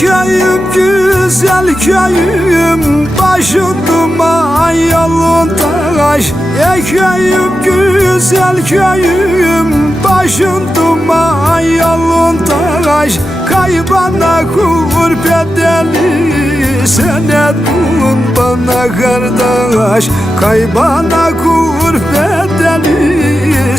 köyüm güzel köyüm Başın duman yolun taş Ey köyüm güzel köyüm Başın duman yolun taş Kaybana kur bedeli Senedun bana kardeş. Kaybana kur bedeli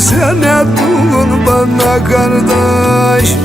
Senedun bana kardeş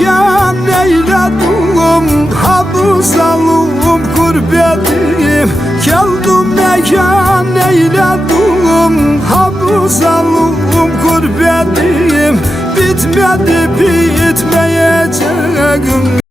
mekan eyledim Habuzalım kurbetim. Geldim mekan eyledim Habuzalım kurbetim. Bitmedi bitmeyecek